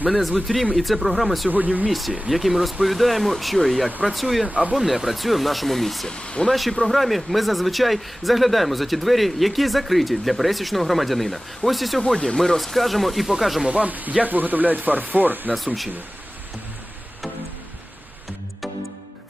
Мене звуть Рім, і це програма сьогодні в місті, в якій ми розповідаємо, що і як працює або не працює в нашому місті. У нашій програмі ми зазвичай заглядаємо за ті двері, які закриті для пересічного громадянина. Ось і сьогодні ми розкажемо і покажемо вам, як виготовляють фарфор на Сумщині.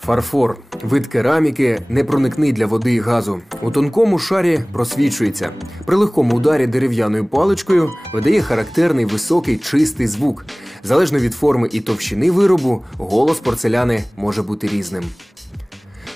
Фарфор вид кераміки непроникний для води і газу. У тонкому шарі просвічується. При легкому ударі дерев'яною паличкою видає характерний високий чистий звук. Залежно від форми і товщини виробу, голос порцеляни може бути різним.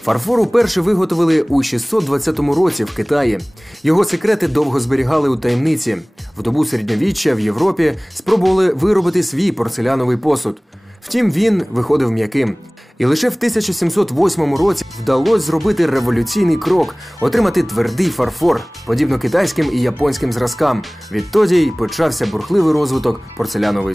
Фарфор уперше виготовили у 620 році в Китаї. Його секрети довго зберігали у таємниці. В добу середньовіччя в Європі спробували виробити свій порцеляновий посуд. Втім, він виходив м'яким. І лише в 1708 році вдалося зробити революційний крок, отримати твердий фарфор, подібно китайським і японським зразкам. Відтоді й почався бурхливий розвиток порцелянової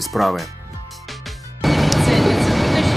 справи.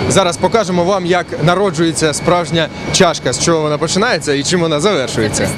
Зараз покажемо вам, як народжується справжня чашка, з чого вона починається і чим вона завершується.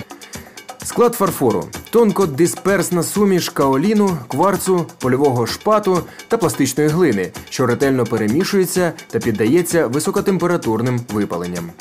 Склад фарфору тонкодисперсна суміш каоліну, кварцу, польового шпату та пластичної глини, що ретельно перемішується та піддається високотемпературним випаленням.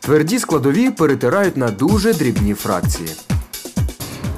Тверді складові перетирають на дуже дрібні фракції.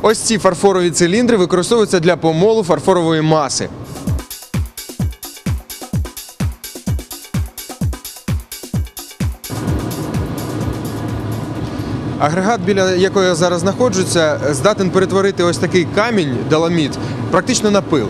Ось ці фарфорові циліндри використовуються для помолу фарфорової маси. Агрегат, біля якого я зараз знаходжуся, здатен перетворити ось такий камінь доломіт практично на пил.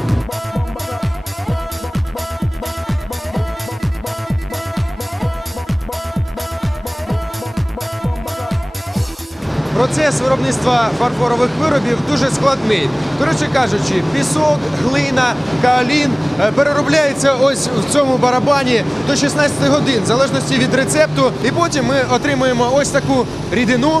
Процес виробництва фарфорових виробів дуже складний. Коротше кажучи, пісок, глина, каолін е, переробляється ось в цьому барабані до 16 годин, в залежності від рецепту. І потім ми отримуємо ось таку рідину,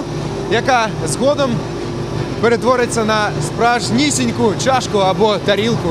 яка згодом перетвориться на справжнісіньку чашку або тарілку.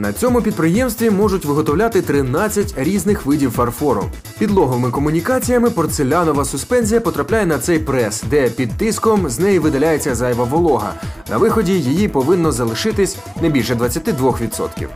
На цьому підприємстві можуть виготовляти 13 різних видів фарфору. Підлоговими комунікаціями порцелянова суспензія потрапляє на цей прес, де під тиском з неї видаляється зайва волога. На виході її повинно залишитись не більше 22%.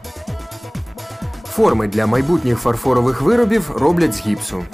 Форми для майбутніх фарфорових виробів роблять з гіпсу.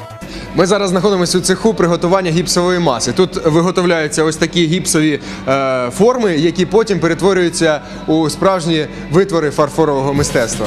Ми зараз знаходимося у цеху приготування гіпсової маси. Тут виготовляються ось такі гіпсові е, форми, які потім перетворюються у справжні витвори фарфорового мистецтва.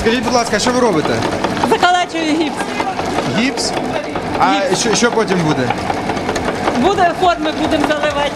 Скажіть, будь ласка, що ви робите? Закалачую гіпс. Гіпс? А що, що потім буде? Буде форми, будемо заливати.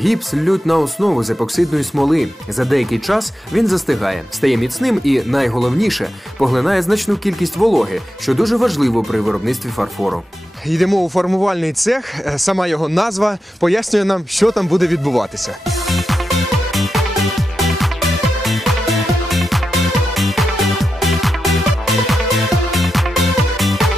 Гіпс лють на основу з епоксидної смоли. За деякий час він застигає, стає міцним і, найголовніше, поглинає значну кількість вологи, що дуже важливо при виробництві фарфору. Йдемо у формувальний цех. Е, Сама його назва пояснює нам, що там буде відбуватися.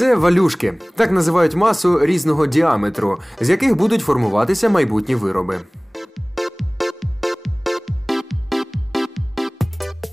Це валюшки, так називають масу різного діаметру, з яких будуть формуватися майбутні вироби.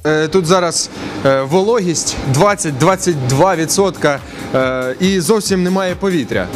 Е, Тут зараз е, вологість 20-22% е, і зовсім немає повітря.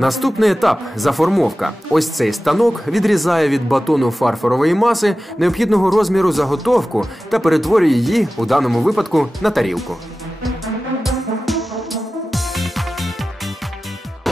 Наступний етап заформовка. Ось цей станок відрізає від батону фарфорової маси необхідного розміру заготовку та перетворює її у даному випадку на тарілку.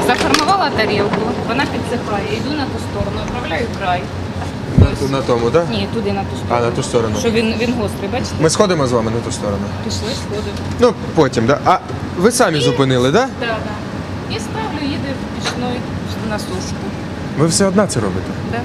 Заформувала тарілку, вона підсихає, йду на ту сторону, відправляю край. На, на тому, так? Ні, туди на ту сторону. А, на ту сторону. Що він, він гострий, бачите? Ми сходимо з вами на ту сторону. Пішли, сходимо. Ну, потім, да? А ви самі зупинили, так? Да? Да, да. І ставлю, їде пічною на сушку. Ви все одна це робите? Да.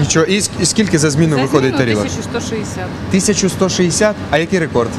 Нічого. І ск- і скільки за зміну За виходить зміну тарілок? 1160. 1160. А який рекорд?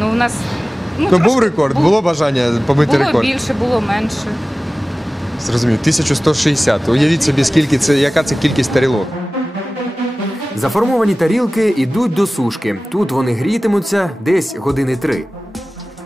Ну, у нас... Ну, Ну, був трошки рекорд, був- було бажання побити Було рекорд. більше, було менше. Зрозумів, 1160. Уявіть собі, скільки це, яка це кількість тарілок. Заформовані тарілки йдуть до сушки. Тут вони грітимуться десь години три.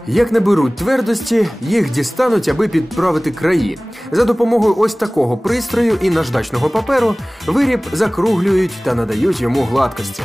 Як наберуть твердості, їх дістануть, аби підправити краї. За допомогою ось такого пристрою і наждачного паперу виріб закруглюють та надають йому гладкості.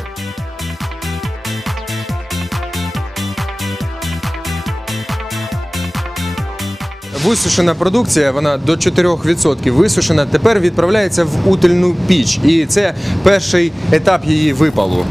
Висушена продукція, вона до 4% висушена, тепер відправляється в утильну піч. І це перший етап її випалу.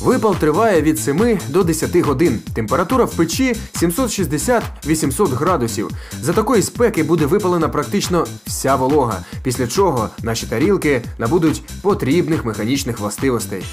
Випал триває від 7 до 10 годин. Температура в печі 760-800 градусів. За такої спеки буде випалена практично вся волога, після чого наші тарілки набудуть потрібних механічних властивостей.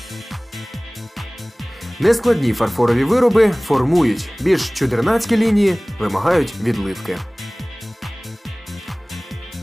Нескладні фарфорові вироби формують, більш чудернацькі лінії вимагають відливки.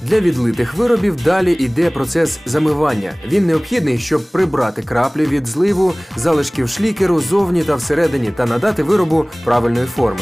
Для відлитих виробів далі йде процес замивання. Він необхідний, щоб прибрати краплі від зливу, залишків шлікеру зовні та всередині та надати виробу правильної форми.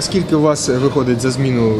Скільки у вас виходить за зміну?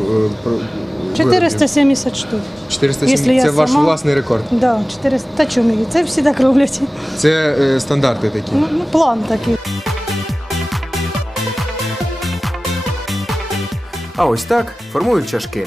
Е, про- виробів? 470 штук. 470. Якщо я Це ваш сама- власний рекорд. Да, 400. Та чому мені? Це всі так роблять. Це е, стандарти такі. Ну, ну, план такий. А ось так формують чашки.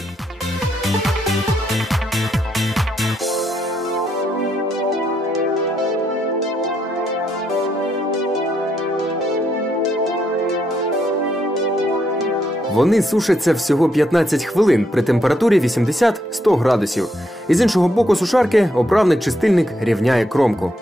Вони сушаться всього 15 хвилин при температурі 80-100 градусів. І з іншого боку сушарки оправник-чистильник рівняє кромку.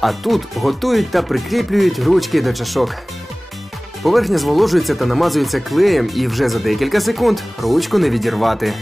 А тут готують та прикріплюють ручки до чашок. Поверхня зволожується та намазується клеєм, і вже за декілька секунд ручку не відірвати.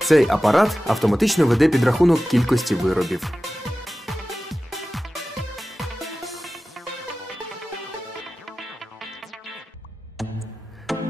Цей апарат автоматично веде підрахунок кількості виробів.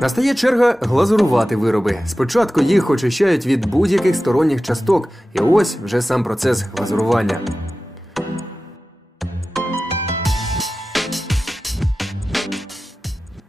Настає черга глазурувати вироби. Спочатку їх очищають від будь-яких сторонніх часток, і ось вже сам процес глазурування.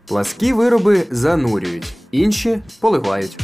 Пласкі вироби занурюють, інші поливають.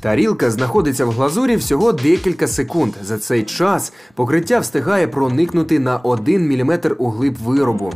Тарілка знаходиться в глазурі всього декілька секунд. За цей час покриття встигає проникнути на 1 мм у глиб виробу.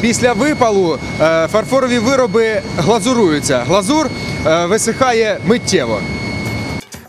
Після випалу е, фарфорові вироби глазуруються. Глазур е, висихає миттєво.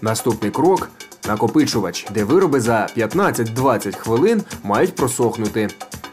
Наступний крок накопичувач, де вироби за 15-20 хвилин мають просохнути.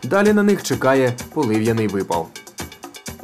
Далі на них чекає полив'яний випал.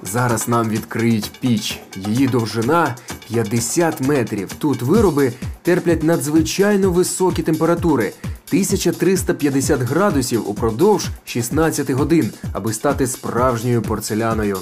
Зараз нам відкриють піч. Її довжина 50 метрів. Тут вироби терплять надзвичайно високі температури 1350 градусів упродовж 16 годин, аби стати справжньою порцеляною.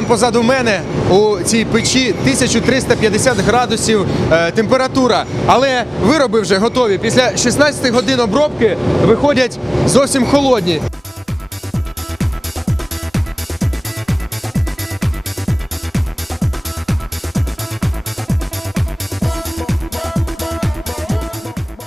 Там позаду мене у цій печі 1350 градусів е, температура. Але вироби вже готові. Після 16 годин обробки виходять зовсім холодні.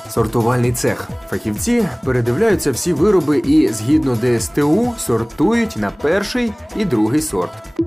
Сортувальний цех. Фахівці передивляються всі вироби і згідно ДСТУ сортують на перший і другий сорт.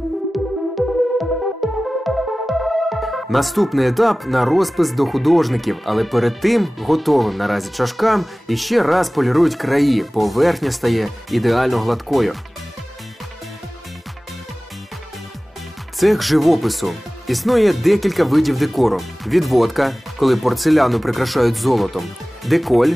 Наступний етап на розпис до художників, але перед тим готовим наразі чашкам і ще раз полірують краї. Поверхня стає ідеально гладкою. Цех живопису. Існує декілька видів декору: відводка, коли порцеляну прикрашають золотом, деколь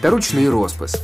та ручний розпис.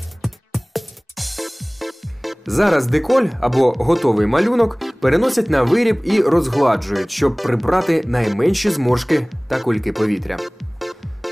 Зараз деколь або готовий малюнок переносять на виріб і розгладжують, щоб прибрати найменші зморшки та кульки повітря.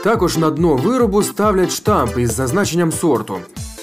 Також на дно виробу ставлять штамп із зазначенням сорту.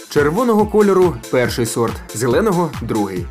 Червоного кольору перший сорт, зеленого другий.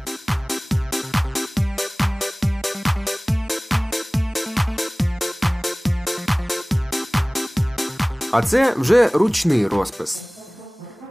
А це вже ручний розпис.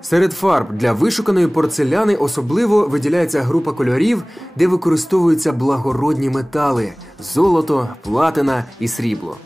Серед фарб для вишуканої порцеляни особливо виділяється група кольорів, де використовуються благородні метали золото, платина і срібло.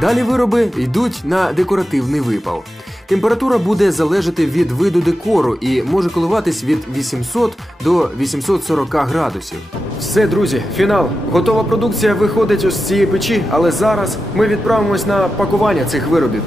Далі вироби йдуть на декоративний випал. Температура буде залежати від виду декору і може коливатись від 800 до 840 градусів. Все, друзі, фінал. Готова продукція виходить ось з цієї печі, але зараз ми відправимось на пакування цих виробів.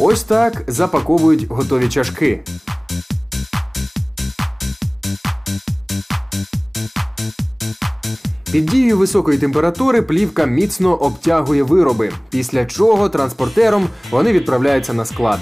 Ось так запаковують готові чашки. Під дією високої температури плівка міцно обтягує вироби, після чого транспортером вони відправляються на склад.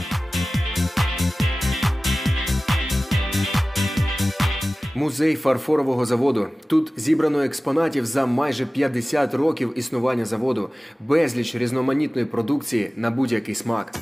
Музей фарфорового заводу. Тут зібрано експонатів за майже 50 років існування заводу, безліч різноманітної продукції на будь-який смак.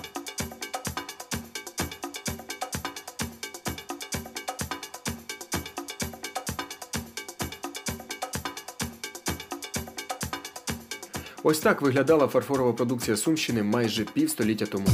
Ось так виглядала фарфорова продукція Сумщини майже півстоліття тому.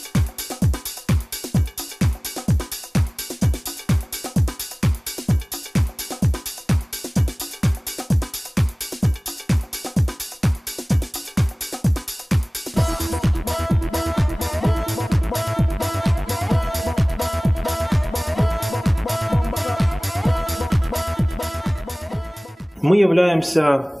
Мы являемся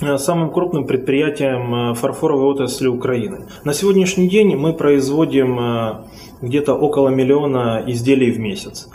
самым крупным предприятием э, фарфоровой отрасли Украины. На сегодняшний день мы производим э, где-то около миллиона изделий в месяц.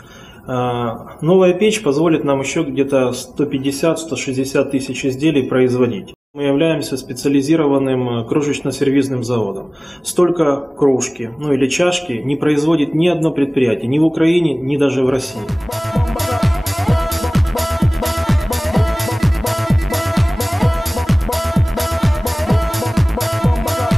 Э, Новая печь позволит нам еще где-то 150-160 тысяч изделий производить. Мы являемся специализированным э, кружечно-сервизным заводом. Столько кружки, ну или чашки не производит ни одно предприятие, ни в Украине, ни даже в России.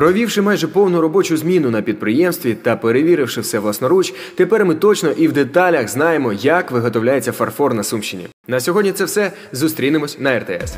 Провівши майже повну робочу зміну на підприємстві та перевіривши все власноруч, тепер ми точно і в деталях знаємо, як виготовляється фарфор на Сумщині. На сьогодні це все. Зустрінемось на РТС.